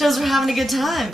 having a good time.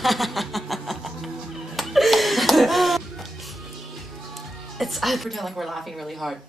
It's I pretend like we're laughing really hard.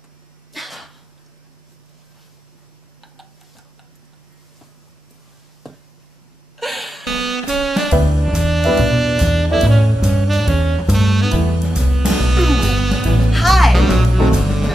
Hi!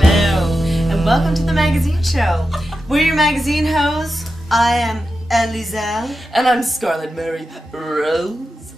Hello, and welcome to the magazine show. We're your magazine hosts. I am Eliselle. And I'm Scarlett Mary Rose.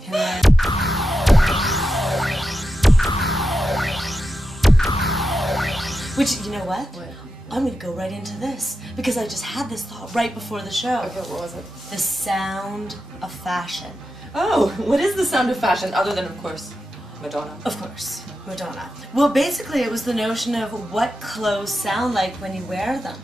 Which, you know what? What? I'm gonna go right into this because I just had this thought right before the show. Okay, what was it? The sound of fashion. Oh, what is the sound of fashion other than, of course, Madonna? Of course, Madonna. Well, basically, it was the notion of what clothes sound like when you wear them.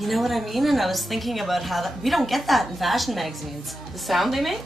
You know what I mean? And I was thinking about how that we don't get that in fashion magazines. The sound they make?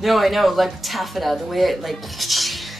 No, I know, like taffeta, the way it like,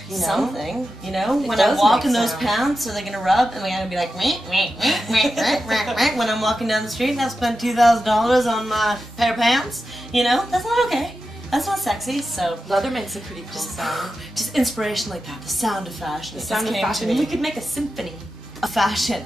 you know. Something, you know. when I walk in those sound. pants, are they gonna rub? And I'm gonna be like, "Meh, meh, meh, meh, meh, meh, meh," when I'm walking down the street and I spent two thousand dollars on my pair of pants. You know, that's not okay. That's not sexy. So Leather makes a pretty cool sound. just inspiration like that. The sound of fashion. The It sound of fashion. We could make a symphony. a fashion,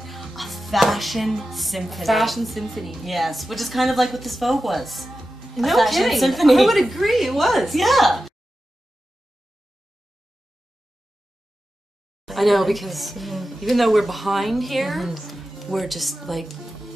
fashion symphony. Fashion symphony. Yes, which is kind of like what this Vogue was. No fashion kidding. symphony. I would agree, it was. Yeah. I know because even though we're behind here, we're just like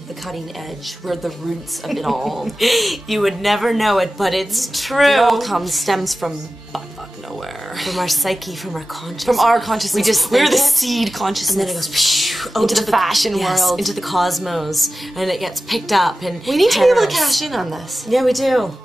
the cutting edge. We're the roots of it all. You would never know it, but it's true. it all comes stems from butt fuck nowhere. from our psyche, from our consciousness. From our consciousness. We just we're the it, seed consciousness. and then it goes pshh, out Into to the fashion yes, world. into the cosmos, and it gets picked up. And we need to be able to cash in on this. Yeah, we do.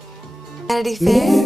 Vanity Fair.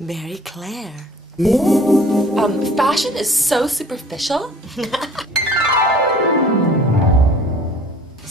Marie Claire. Um, fashion is so superficial.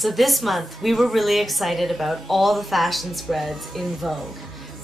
So this month, we were really excited about all the fashion spreads in Vogue.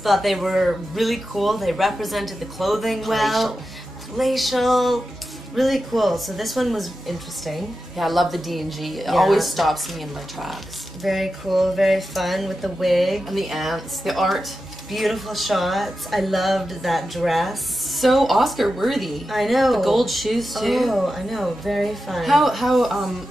Thought they were really cool. They represented the clothing well. Palatial. Really cool. So this one was interesting. Yeah, I love the D and G. It Yeah. always stops me in my tracks. Very cool. Very fun with the wig. And the ants, the art, Beautiful shots. I loved that dress. so Oscar worthy. I know. The gold shoes too. Oh, I know. Very fun. How how um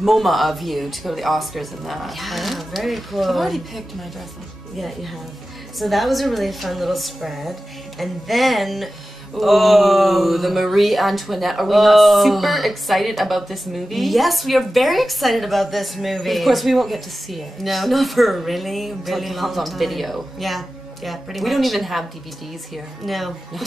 MoMA of you to go to the Oscars in that. Yeah, very cool. I've already picked my dresses. Yeah, you have. So that was a really fun little spread. And then, Oh, the Marie Antoinette. Are we Oh. not super excited about this movie? yes, we are very excited about this movie. Of course, we won't get to see it. No, not for a really, really it long comes on time. video. Yeah, yeah, pretty We much. We don't even have DVDs here. No.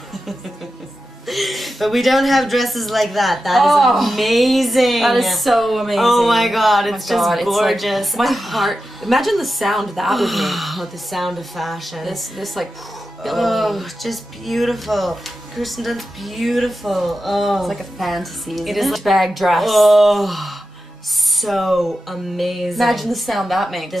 but we don't have dresses like that. That is Oh, amazing. That is so amazing. Oh my god, it's Oh my just God, it's like- gorgeous. my heart. Imagine the sound that would make. Oh, the sound of fashion. This this like billowing. Oh, just beautiful. Kirsten Dunst, beautiful. Oh, It's like a fantasy. It It is is like- bag dress. oh, so amazing. Imagine the sound that makes. the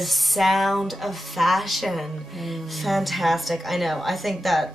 sound of fashion. Mm. Fantastic. I know. I think that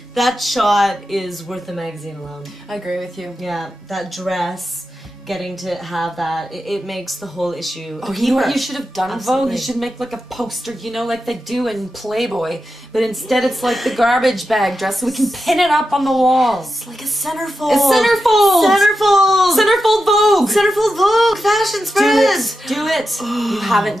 that shot is worth the magazine alone. I agree with you. Yeah, that dress, getting to have that, it, it makes the whole issue. Oh, you you should have done, Vogue? You should make like a poster, you know, like they do in Playboy. But instead, it's like the garbage bag dress, so we can pin it up on the walls. It's like a centerfold. A centerfold! Centerfold! Centerfold Vogue! centerfold Vogue fashion do it! Do it! you haven't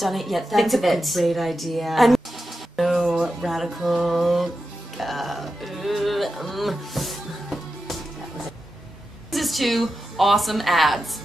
done it yet. That's Think of a it. great idea. And- no radical. Uh, This is two awesome ads.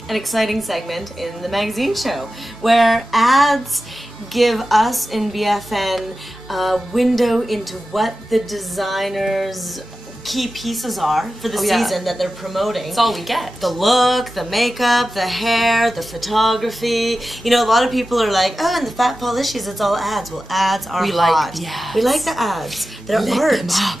an exciting segment in the magazine show where ads give us in BFN a window into what the designers' key pieces are for the Oh, yeah. season that they're promoting. That's all we get. the look, the makeup, the hair, the photography. You know, a lot of people are like, oh, and the fat polishes, it's all ads. Well, ads are We like hot. the ads. We like the ads. They're Lick art. them up.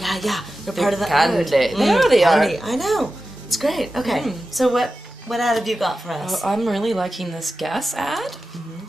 Yeah, yeah. They're, They're part of the candy. art. Mm. They are the art. candy. I know. It's great. Okay. Mm. So what what ad have you got for us? Oh, I'm really liking this Guess ad. Mm-hmm.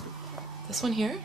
This one here.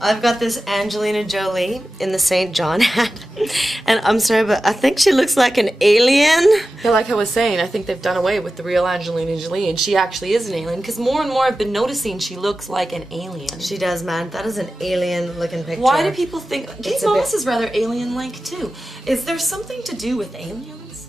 I've got this Angelina Jolie in the St. John hat. And I'm sorry, but I think she looks like an alien. Yeah, like I was saying, I think they've done away with the real Angelina Jolie, and she actually is an alien. Because more and more I've been noticing she looks like an alien. She does, man. That is an alien looking picture. Why do people think Kate It's a Moss is rather alien-like too? Is there something to do with aliens?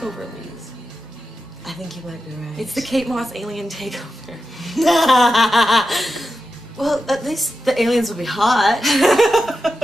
Overleas. I think you might be right. It's the Kate Moss alien takeover. well, at least the aliens will be hot.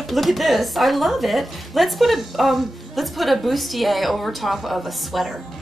Look at this. I love it. Let's put a um let's put a bustier over top of a sweater.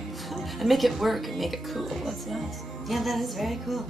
And make it work and make it cool. That's nice. yeah, that is very cool.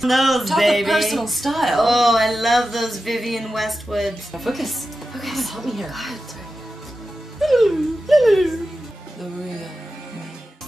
Those, Talk baby. of personal style. Oh, I love those Vivienne Westwoods. Focus. Focus. Help me here. The real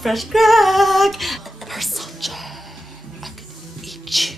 Fresh crack. Versace. I could eat you.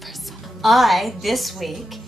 Versace. I, this week,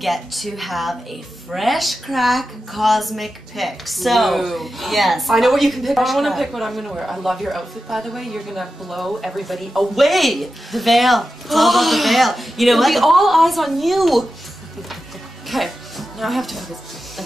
get to have a fresh crack cosmic pick. So, yes. I know what you can pick. I want to pick what I'm gonna wear. I love your outfit, by the way. You're gonna blow everybody away. The veil. It's all about the veil. You know It'll what? all eyes on you. Okay, now I have to focus.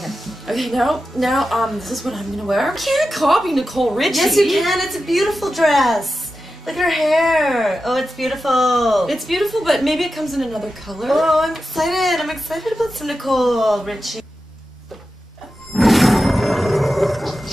Okay. Okay, now, now, um, this is what I'm gonna wear. I can't copy Nicole Richie. Yes, you can. It's a beautiful dress. Look at her hair. Oh, it's beautiful. It's beautiful, but maybe it comes in another color. oh, I'm excited. I'm excited about some Nicole Richie.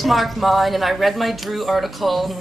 Mark mine, and I read my Drew article,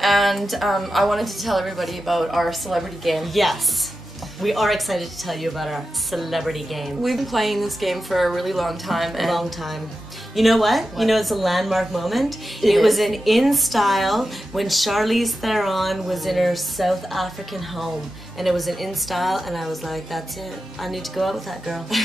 and um, I wanted to tell everybody about our celebrity game. Yes. We are excited to tell you about our celebrity game. We've been playing this game for a really long time, and long time. You know what? You know it's a landmark moment. It It, was is. in In Style when Charlize Theron was in her South African home, and it was an In Style, and I was like, "That's it. I need to go out with that girl."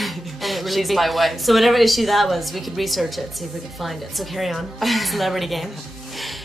And it really She's my wife. So whatever issue that was, we could research it, see if we could find it. So carry on. Celebrity game.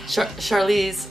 Char- Charlize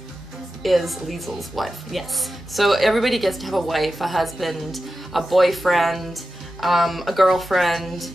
is Liesel's wife. Yes. So everybody gets to have a wife, a husband, a boyfriend, um, a girlfriend,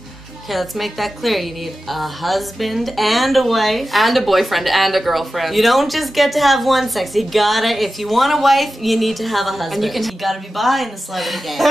Okay, let's make that clear. You need a husband and a wife. and a boyfriend and a girlfriend. You don't just get to have one sex. You gotta, if you want a wife, you need to have a husband. And you can- you gotta be bi in the celebrity game.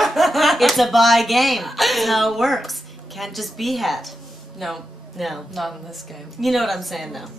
it's a bi game. That's how it works. Can't just be het. no, No. not in this game. You know what I'm saying though.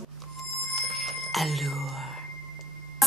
Allure.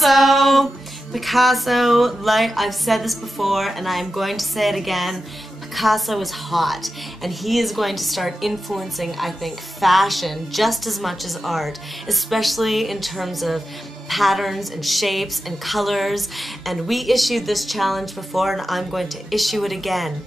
So, Picasso, like I've said this before and I'm going to say it again, Picasso is hot and he is going to start influencing, I think, fashion just as much as art, especially in terms of patterns and shapes and colors. And we issued this challenge before and I'm going to issue it again.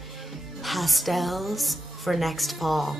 Pastels for next fall.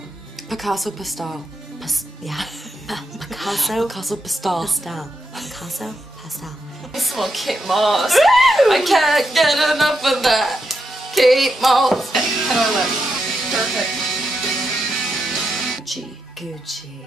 Picasso Pastel. Pas- yeah. Picasso. Picasso Pastel. Pastel. Picasso. Pastel. I smell Kate Moss. I can't get enough of that. Kate Moss. How do I look? Perfect. Gucci. Gucci.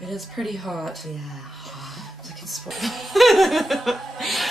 It is pretty hot. Yeah. hot. Look at sport.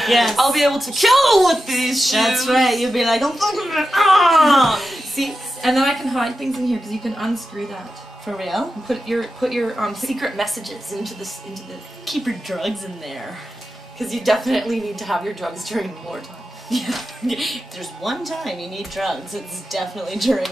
Yes. I'll be able to kill with these shoes. That's right. You'll be like, don't fuck with it. Ah! See, and then I can hide things in here because you can unscrew that. For real? And put your put your um, secret messages into this into the Keep your drugs in there. Because you definitely need to have your drugs during wartime. Yeah. There's one time you need drugs. It's definitely during.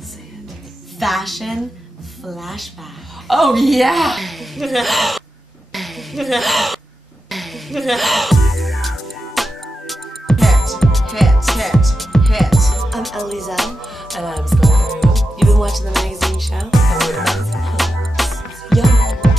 Say it. Fashion flashback. Oh yeah. Hit, hit, hit, hit. I'm Elizelle. And I'm Scarlett. You've been watching the magazine show? Yo,